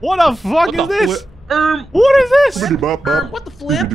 What the fuck What is the this? fli- Erm, What is this? erm, what the flip?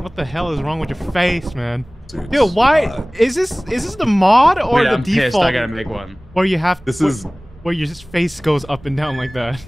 What the hell is wrong with your face, man? Dude, Dude, why is this is this the mod or Wait, the I'm pissed. default I gotta make one. where you have This where, is where your face goes up and down like that?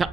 oh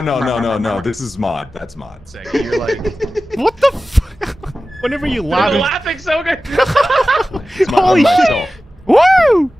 no no no no this is mod that's mod. Second, You're like, What the fuck? Whenever you I'm laugh, laughing so good. Holy shit! myself. Woo!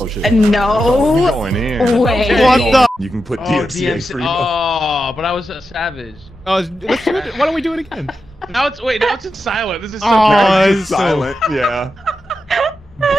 Oh shit. Uh, We No going in. way. What the? You can put Oh, DMCA DMC. free. Oh, but I was a savage. Oh, let's do it. Why don't we do it again? Now it's wait. Now it's in silent. This is so. Oh, Now it's it's so- silent. Yeah.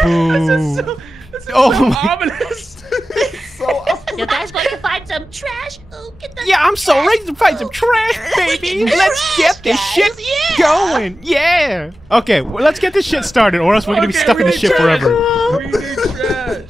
this is so. This is Oh so my- ominous. You guys want to find some trash? Oh, get the Yeah, I'm so ready to find some trash, baby. Let's get this shit going. Yeah. Okay, well, let's get this shit started, or else we're gonna be stuck in this need shit forever. We need trash.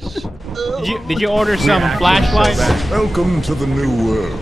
Did you, did you order some flashlights? Welcome to the new world.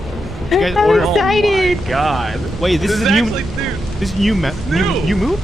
You guys I'm order? excited. Oh God. Wait, this, This is is a new. actually, dude. This is new. Me- new. New. New move?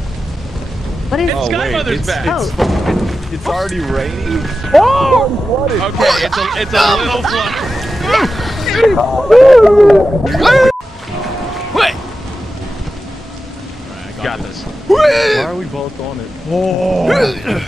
What is? It's Sky Mother's it's, back. It's, Oh. it's already raining. Oh. Okay, it's a it's a little fly. Wait. Got this. Why are we both on it?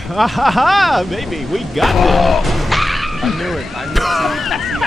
Ha ha ha! Baby, we got this. I knew it. I knew it. I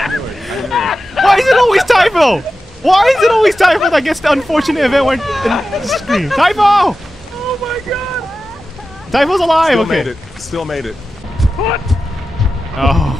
knew it. I knew it. Why is it always Typho? Why is it always Typho that gets the unfortunate event where it scream? Typho! Oh my god. Typho's alive. Still okay. made it. Still made it. What? Oh.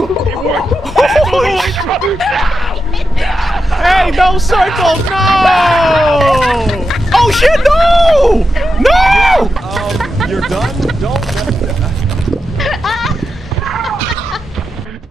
hey, no circle, no! Oh shit, no! No! Um, you're done. Don't.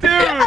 Dude,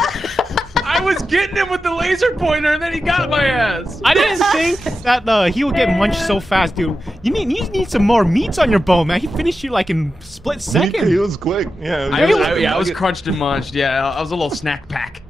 I was getting him with the laser pointer and then he got my ass. I didn't think that uh, he would get munched so fast, dude. You need you need some more meats on your bone, man. He finished you like in split second. he was quick. Yeah. I, he was, I- yeah, I was crunched and munched. Yeah, I was a little snack pack.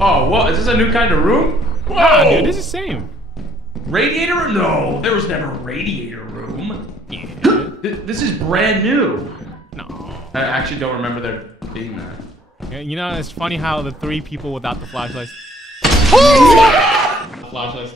Oh, what? Is this a new kind of room? Whoa! Ah, dude, this is the same. Radiator room? No, there was never a radiator room. Yeah. Th- This is brand new. No. I actually don't remember there being that. Yeah, You know, it's funny how the three people without the flashlights. flashlights.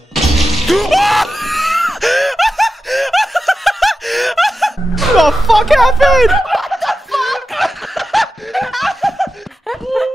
the fuck happened?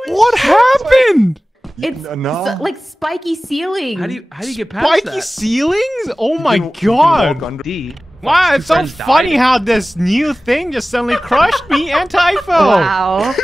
What happened? It's N- no. like spiky ceiling. How do you how do you get past Spiky that? ceilings? Oh my You can- you can god. under- D. Wow, Two it's so friends died. funny how this new thing just suddenly crushed me and Typho. Wow.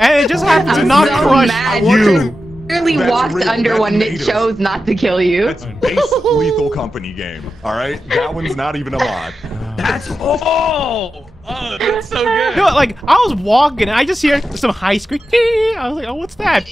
And it just happened to I'm not so crush mad. you. Literally That's walked real- under that's one and it chose not to kill you. That's base lethal company game. All right, that one's not even a mod. That's oh, oh, that's so good. You know, like I was walking and I just hear some high scream. I was like, oh, what's that?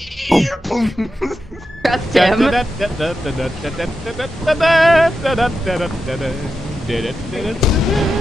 Trust him.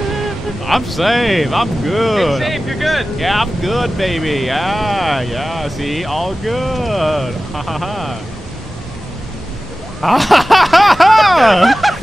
I'm safe. I'm Hey, good. safe, you're good. Yeah, I'm good, baby. Yeah, yeah. See, all good. Ha ha ha. Ha ha ha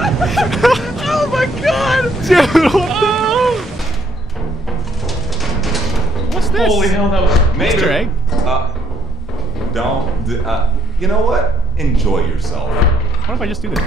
Oh my god. Dude, what the? What's this? Holy hell, that was. Easter egg. Uh, don't. Uh, you know what? Enjoy yourself. What if I just do this?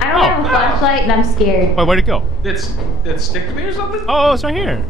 I don't have a flashlight and I'm scared. Wait, where'd it go? It's did it stick to me or something? Oh, it's right here.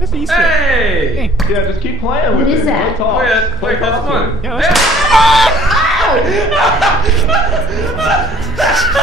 That's the Easter egg. Hey. Hey. Yeah, just keep playing What is that? Oh yeah, wait, that's fun. Yeah, that's-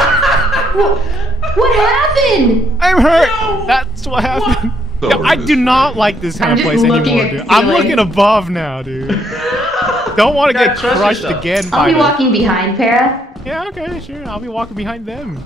What happened? I'm hurt. No. That's what happened. So Yo, I do this- not like this kind I'm of place anymore, dude. I'm looking above now, dude. Don't want to get crushed yourself. again by I'll be this. walking behind Para. Yeah, okay, sure. I'll be walking behind them.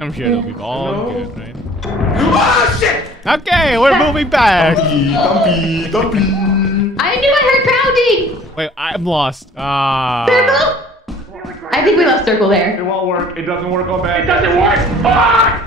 I'm sure they'll be all No. good, right? Oh shit! Okay, we're moving back. Dumpy, dumpy. I knew I heard pounding. Wait, I'm lost. Ah. Circle? I think we left circle there. It won't work. It doesn't work on bad. It doesn't work. Fuck!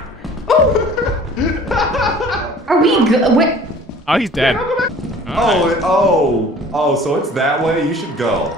Are we good? What? Oh, he's dead. Oh, it- oh, oh. So it's that way. You should go.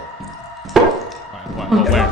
What- oh, where?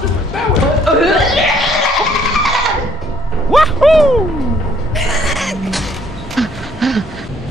Wahoo!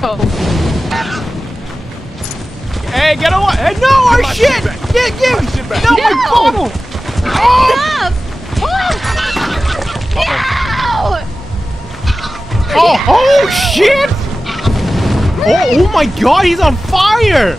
Oh. Hey, get away! Hey, no, our my shit! shit. Get, get! my shit back. No, my No! bottle! Oh! Ow! Oh, oh shit! Oh, oh my god, he's on fire!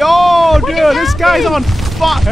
Yo, dude, this guy's on fire!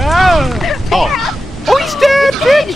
Oh. oh, he's dead, bitch!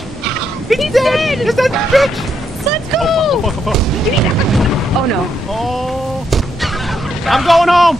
He's, dead! Is that bitch? Let's go! Oh, fuck, fuck, fuck. Oh no. Oh. I'm going home!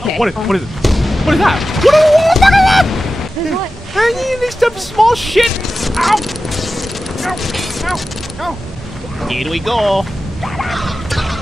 Okay. What is, what is it? What is that? What What is, what is that? There's what? Hey, these some small shit! Ow! Ow! Ow! Ow! Here we go!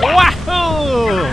Wahoo!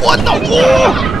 What the? Whoa!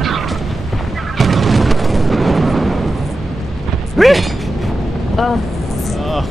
Oh, Uh,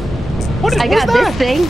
what is I what's got that? this thing.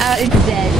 Uh, it's dead.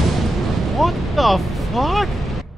What the fuck?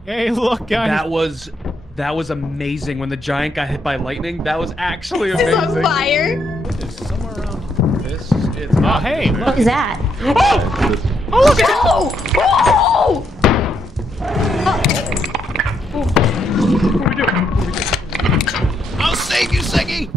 Hey, look, guys. That was that was amazing when the giant got hit by lightning. That was actually It's on amazing. fire. is somewhere around. This it's Oh, not. hey, What look. is that? Oh, look at Oh! Oh! I'll save you, Seigi.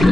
Okay.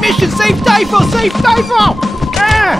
Mission save Typho! Save Typho! Ah!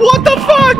What the fuck?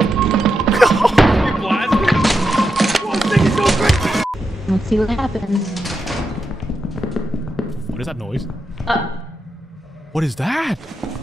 Let's see what happens. What is that noise? What is that?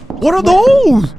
What are those?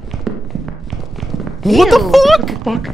What the Ew. fuck? Fuck!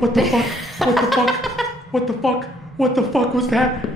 What the fuck? What the fuck? What the fuck? What the fuck was that?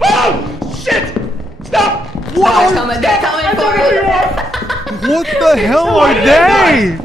Oh shit! Stop! they're coming. They're coming for me. What the hell are they?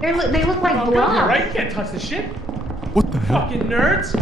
They're, they look like oh, You're blobs. right. You can't touch the shit. What the hell? Fucking nerds.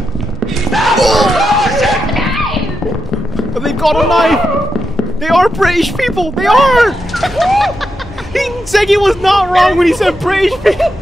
Oh, they got a knife. They are British people. They are. he, Seigi was not wrong when he said British people.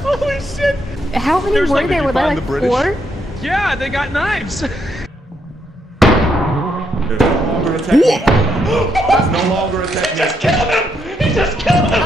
Holy shit! How many There's were like- there? Were there find like the British? four? Yeah, they got knives. There's no longer a technique. There's no longer a technique. killed him. He just killed him.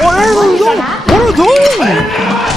What are those? What are those?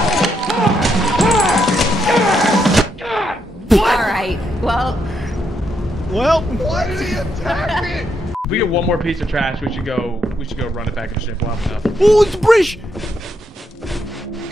Well, why did he attack If we get one more piece of trash, we should go. We should go run it back and ship. We'll have enough. oh, it's British.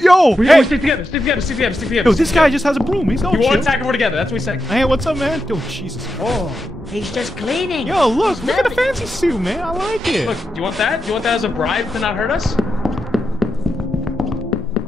Yo, We hey, always stick together. Stick together. Stick together. Stick together. yo, this guy just has a broom. He's all You want chill. to attack everyone together. That's what we said. Hey, what's up, man? Yo, Jesus. Oh, he's just cleaning. Yo, look, He's look at the fancy suit, man. I like it. Look, do you want that? Do you want that as a bribe to not hurt us?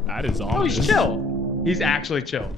that is awesome. Oh, awesome. he's chill. He's actually chill.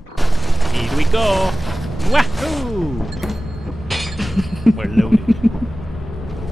Here we go. Wahoo! We're loaded.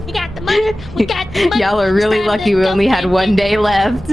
We got the money. We got the money. y'all are really time lucky we only had one day left.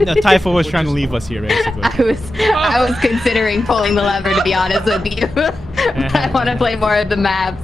No, Typho was trying to leave us here, basically. I was I was considering pulling the lever to be honest with you. I want to play more of the map.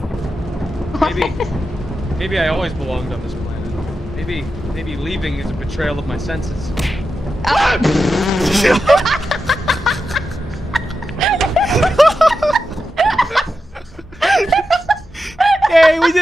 Maybe, maybe I always belonged on this planet. Maybe, maybe leaving is a betrayal of my senses. Yay,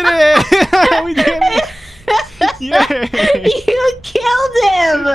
it! we did it! Yay! you killed him.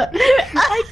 I,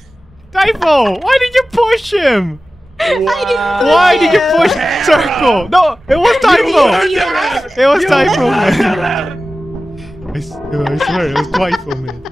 Typho, why did you push him? I didn't Why did you push Circle? No, it was Typho! It was Typho, man. I, s- I swear, it was Typho, man.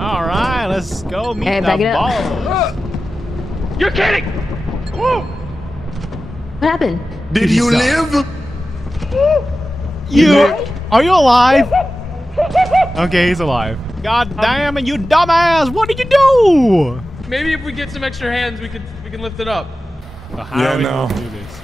Alright, let's go meet Hey, the back it up. boss. You're kidding! What happened? Did you live? You, are you alive? Okay, he's alive. God um, damn it, you dumbass! What did you do? Maybe if we get some extra hands, we could we can lift it up. How Yeah, no. gonna do this?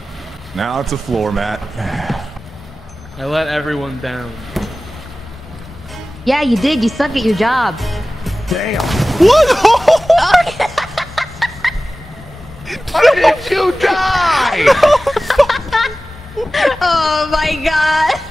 Now it's a floor mat. I let everyone down. Yeah, you did. You suck at your job. Damn. What? How did you die? Oh my god.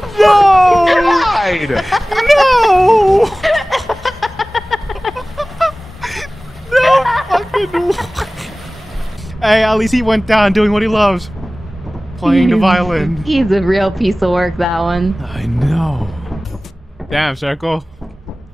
No! died. No! no! Fuck fucking. hey, at least he went down doing what he loves, playing the violin. He's a real piece of work, that one. I know. Damn, Circle.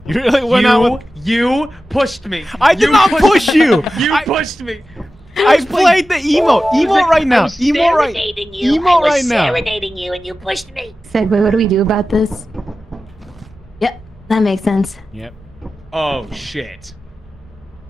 You really went you, out with. you pushed me. I did You not push you. You I- pushed me. I played the emo. Emo right I now. was Emo right. serenading you. Emo I was right now. serenading you, and you pushed me. Segway, what do we do about this? Yep, that makes sense. Yep. Oh shit.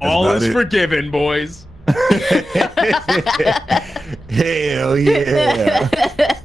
All is it. forgiven, boys. Hell yeah.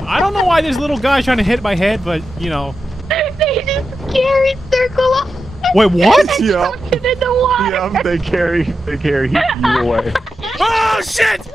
I don't know why this little guy's trying to hit my head, but you know. they just carried Circle off. Wait, what? yeah. in the water. Yeah, they carry they carry you away. Oh shit!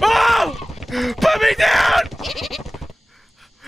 Oh! Put me down!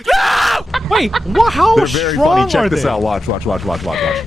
No! Wait, what? How They're very strong funny. Check are this they? out. Watch, watch, watch, watch, watch, watch.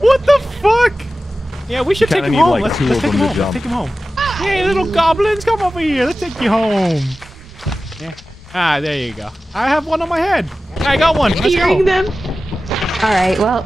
What the fuck? Yeah, we should take kinda him need, home. like, let's two let's take him them home. Let's take him home. Hey, little goblins, come over here. Let's take you home. Yeah. Ah, there you go. I have one on my head. I got one. Let's Hearing go. them. All right, well,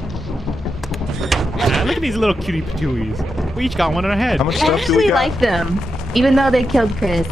Ah, look at these little cutie patooies. We each got one in our head. How much I stuff do actually we got? like them, even though they killed Chris.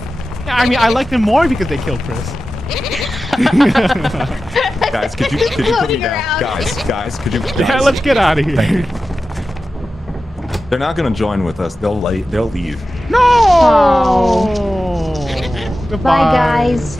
Yeah, I mean, I like them more because they killed Chris. Guys, could you could you put me down? Guys, guys, could you? Guys, Yeah, let's get out of here. They're not gonna join with us. They'll la- they'll leave. No. Goodbye, Bye, guys.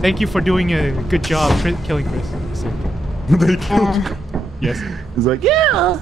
Thank you for doing a good job Chris, killing Chris. they killed. Uh, Yes. He's like, yeah.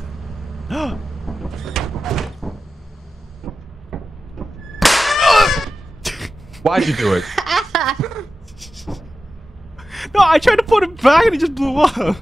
Why'd you do it? No, I tried to put it back and it just blew up. Oh,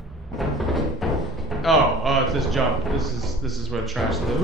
oh, it's this jump. This is this is where the trash lives.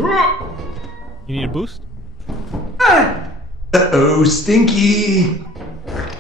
You need a boost? Uh oh, stinky.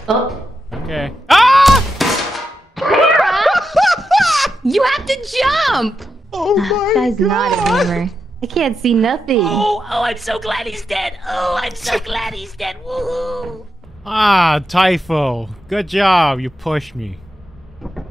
oh, Okay. Ah! you have to jump. Oh This my guy's not a gamer. I can't see nothing. Oh, oh, I'm so glad he's dead. Oh, I'm so glad he's dead. Woohoo! Ah, Typho. Good job. You pushed me.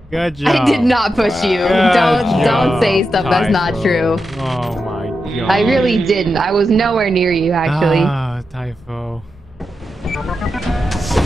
Good job. I did not push you. Good don't job, don't say stuff that's not true. Oh my god. I really didn't. I was nowhere near you actually. Ah, Typho.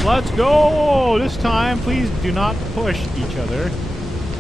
Let's go! This time, please do not push each other.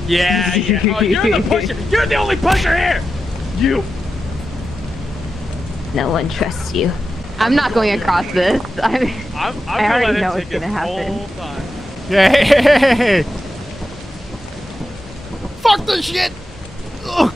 Yeah, yeah. Oh, you're the pusher. You're the only pusher here. You. No one trusts you. I'm not going across this. I mean, I'm, I'm I already know what's gonna his happen. whole time. Yay! Fuck the shit! Ugh.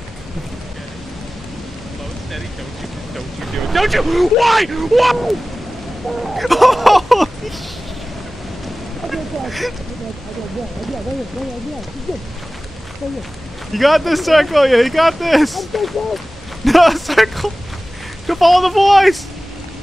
Slow and steady. Don't you? Don't you do it? Don't you? Why? What? Holy sh- oh! You got this, Circle. Yeah, you got this. No, Circle. To follow the voice.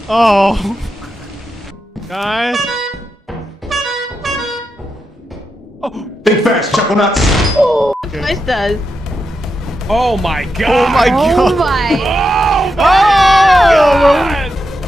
Oh. Guys. Oh. Think fast, chuckle nuts. Push does. Oh my oh god. Oh my Oh god. my! Oh Oh! my god.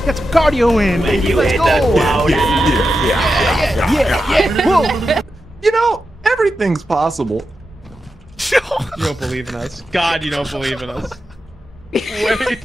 Get some cardio in, baby. Let's go. Yeah, yeah, yeah, yeah. Whoa. You know, everything's possible. You don't believe in us. God, you don't believe in us. Wait.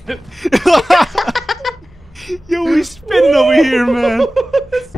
Yo, we spinning over here, man.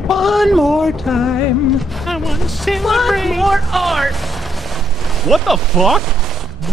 One more time. I want to celebrate. One More art. What the fuck?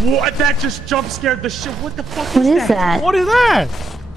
What? That just jump scared the shit. What the fuck What is is that? that? What is that?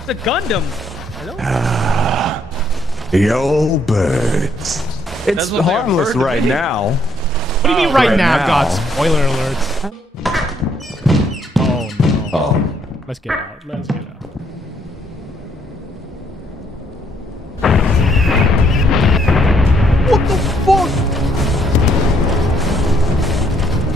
It's a Gundam. I don't. Yo, birds. It's That's what they're harmless right be. now. What do you mean right, right now? now. God, spoiler alerts. Oh no. Oh. Let's get out. Let's get out. What the fuck?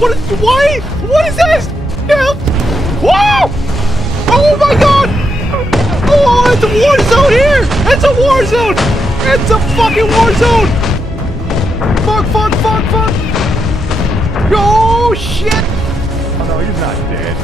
What is why? What is this? Help! Whoa! Oh my god! Oh, it's a war zone here! It's a war zone! It's a fucking war zone! Fuck, fuck, fuck, fuck! Oh shit! Oh no, he's not dead.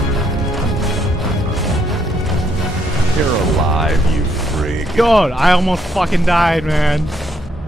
You're alive, you freak. God, I almost fucking died, man.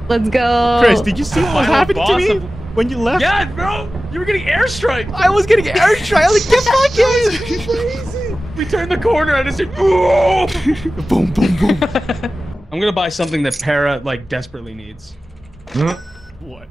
Let's go. Chris, did you see what was happening to me when you left? Yeah, bro. You were getting airstrike. I was getting airstrike. I was like, get back here! turned the corner and I said, "Ooh!" boom, boom, boom. I'm gonna buy something that Para like desperately needs. what?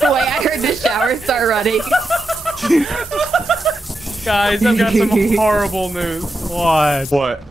The way I heard the shower start running. Guys, I've got some horrible news. What? What?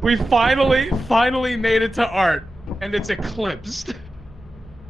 We finally, finally made it to art, and it's eclipsed.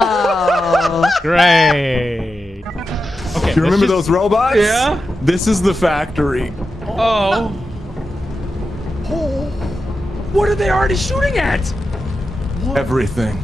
Oh. Great. Okay. Do you remember let's those robots? Yeah? This is the factory. Oh. oh. What are they already shooting at? Everything.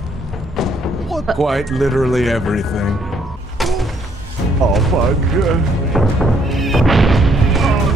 Quite literally everything. Oh fuck. Oh,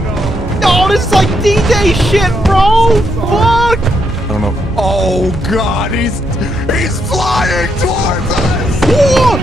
No, Oh, this is like D-Day shit, bro. Fuck. I don't know. Oh god, he's he's flying towards us! Whoa!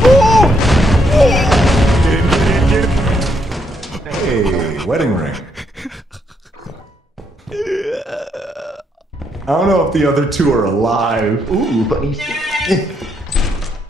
Whoa! Hey, wedding ring. I don't know if the other two are alive. Ooh, but he's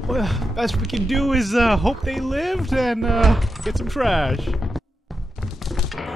Well, best we can do is uh, hope they lived and uh, get some trash.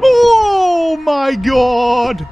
Oh my god!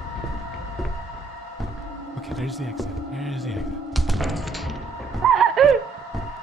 Okay, there's the exit. There's the exit.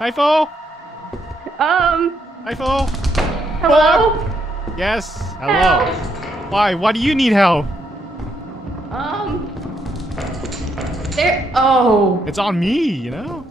Typho? Um. Typho? Hello. Yes. Hello. Why? Why do you need help? Um. There. Oh. It's on me, you know?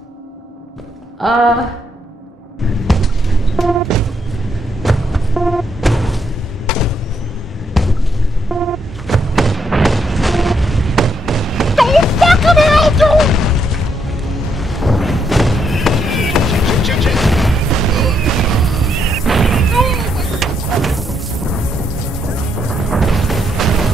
Uh.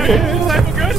That shit! Typho good?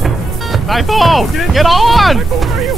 Typho! Get on! Typho, where are you?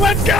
Let's go!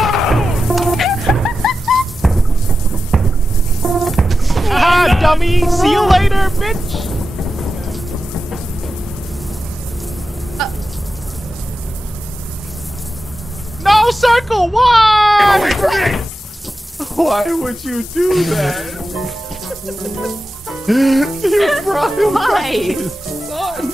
Haha, dummy! See you later, bitch! No circle! Why? Wait for me! Why would you do that? Why?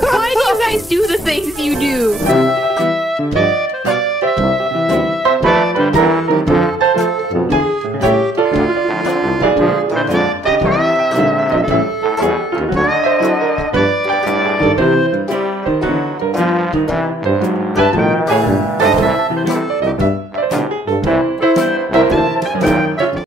Why do you guys do the things you do?